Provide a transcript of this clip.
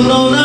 alone.